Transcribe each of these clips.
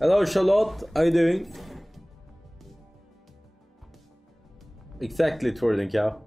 Hello, Charlotte. How you doing? Exactly, twirling cow.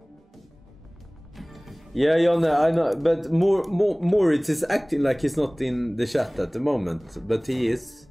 Yeah, Jonne, I know, but Mor Mor Moritz is acting like he's not in the chat at the moment, but he is.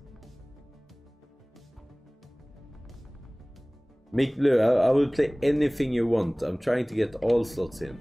Make Blue, I, I will play anything you want. I'm trying to get all slots in.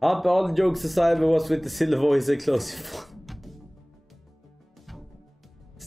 Up, all the jokes aside, but what's with the silver voice explosive? Steve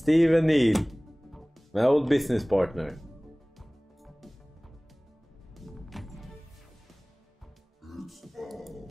Steven Neal, my old business partner. It's all